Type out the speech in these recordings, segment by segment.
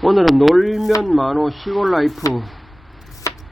오늘은 놀면 만호 시골 라이프.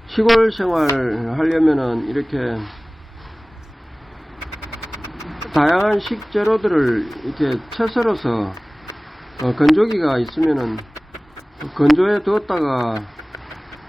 시골 생활 하려면은 이렇게 다양한 식재료들을 이렇게 채 썰어서 어, 건조기가 있으면은 건조해 두었다가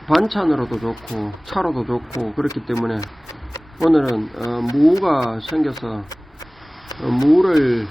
반찬으로도 좋고 차로도 좋고 그렇기 때문에 오늘은 어, 무가 생겨서 어, 무를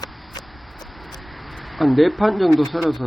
한 네 판 정도 썰어서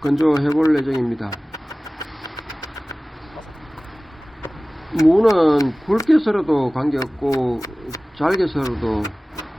건조해 볼 예정입니다. 무는 굵게 썰어도 관계없고 잘게 썰어도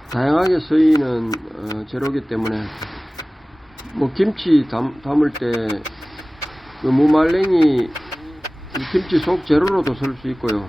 다양하게 쓰이는 어, 재료이기 때문에 뭐 김치 담, 담을 때 그 무말랭이 김치 속 재료로도 쓸 수 있고요.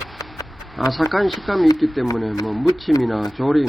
아삭한 식감이 있기 때문에 뭐 무침이나 조림,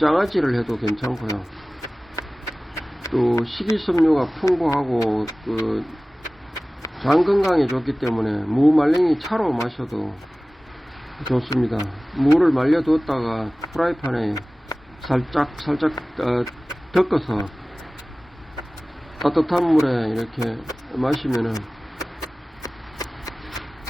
장아찌를 해도 괜찮고요. 또 식이섬유가 풍부하고 그 장 건강에 좋기 때문에 무 말랭이 차로 마셔도 좋습니다. 무를 말려 두었다가 프라이팬에 살짝 살짝 어, 덮어서 따뜻한 물에 이렇게 마시면은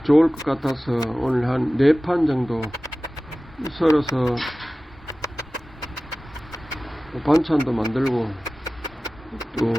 좋을 것 같아서 오늘 한네판 정도 썰어서 반찬도 만들고 또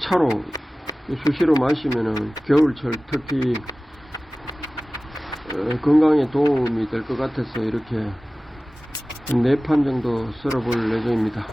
차로 수시로 마시면은 겨울철 특히 어, 건강에 도움이 될 것 같아서 이렇게 네 판 정도 썰어 볼 예정입니다.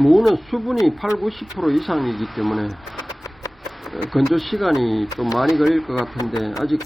무는 수분이 8, 90% 이상이기 때문에 어, 건조 시간이 좀 많이 걸릴 것 같은데 아직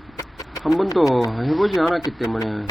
한 번도 해보지 않았기 때문에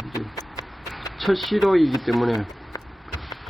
첫 시도이기 때문에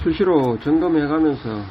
수시로 점검해 가면서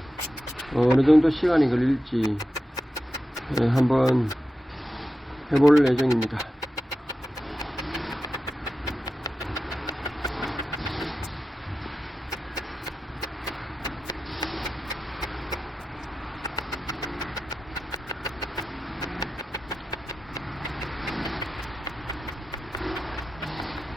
어느 정도 시간이 걸릴지 예, 한번 해볼 예정입니다.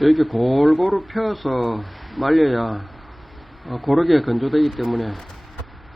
이렇게 골고루 펴서 말려야 어, 고르게 건조되기 때문에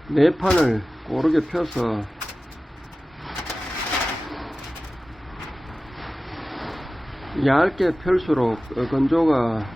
네 판을 고르게 펴서 얇게 펼수록 어, 건조가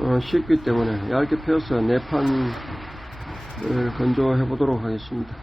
어, 쉽기 때문에 얇게 펴서 네 판을 건조해 보도록 하겠습니다.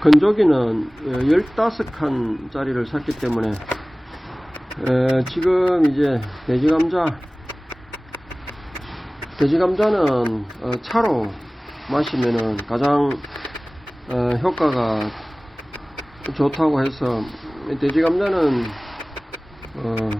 건조기는 15칸 짜리를 샀기 때문에 에, 지금 이제 돼지 감자. 돼지 감자는 어, 차로 마시면은 가장 어, 효과가 좋다고 해서 돼지 감자는 어,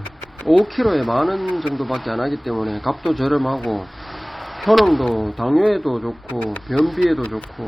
5kg에 만 원 정도밖에 안 하기 때문에 값도 저렴하고 효능도 당뇨에도 좋고 변비에도 좋고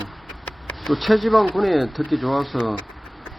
또 체지방군에 특히 좋아서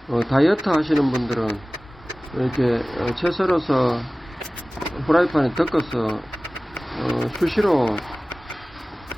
어, 다이어트 하시는 분들은 이렇게 어, 채 썰어서 프라이팬에 덮어서 어, 수시로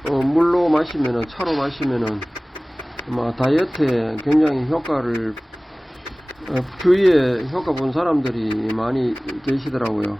어, 물로 마시면은 차로 마시면은 아마 다이어트에 굉장히 효과를 어, 주위에 효과 본 사람들이 많이 계시더라고요.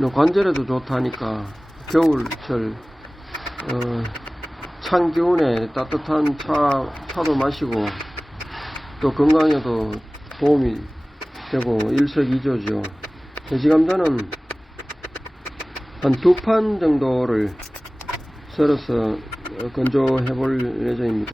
또 관절에도 좋다니까 겨울철 어, 찬 기운에 따뜻한 차 차도 마시고 또 건강에도 도움이 되고 일석이조죠. 돼지 감자는 한 두 판 정도를 썰어서 건조해 볼 예정입니다.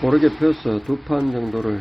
고르게 펴서 두 판 정도를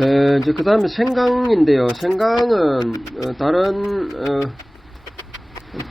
에, 이제 그 다음에 생강인데요. 생강은 어, 다른 어,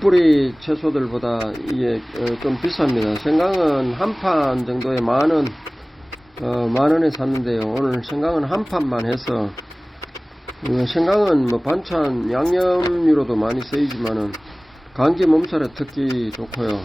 뿌리 채소들보다 이게 어, 좀 비쌉니다. 생강은 한 판 정도에 만 원, 어, 만 원에 샀는데요. 오늘 생강은 한 판만 해서 어, 생강은 뭐 반찬 양념류로도 많이 쓰이지만은 감기 몸살에 특히 좋고요.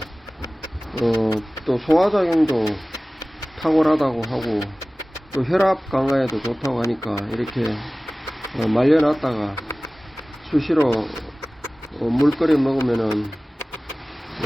어, 또 소화작용도 탁월하다고 하고 또 혈압 강화에도 좋다고 하니까 이렇게 어, 말려놨다가 수시로 어, 물 끓여 먹으면은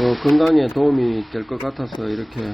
어, 건강에 도움이 될 것 같아서 이렇게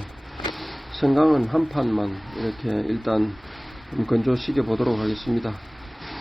생강은 한 판만 이렇게 일단 좀 건조시켜 보도록 하겠습니다.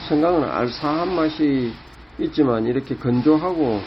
생강은 알싸한 맛이 있지만 이렇게 건조하고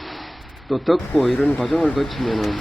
또 덮고 이런 과정을 거치면은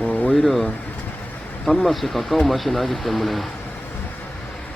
어, 오히려 단맛에 가까운 맛이 나기 때문에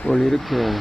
오늘 이렇게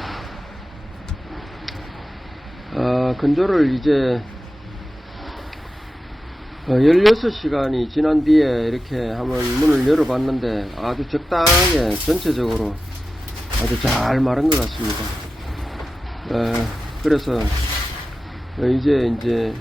아, 건조를 이제 어, 16시간이 지난 뒤에 이렇게 한번 문을 열어봤는데 아주 적당하게 전체적으로 아주 잘 마른 것 같습니다. 어, 그래서 어, 이제 이제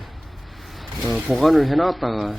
어, 보관을 해놨다가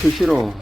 수시로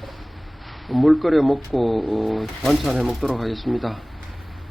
물 끓여 먹고 어, 반찬해 먹도록 하겠습니다.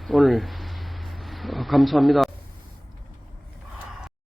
오늘 어, 감사합니다.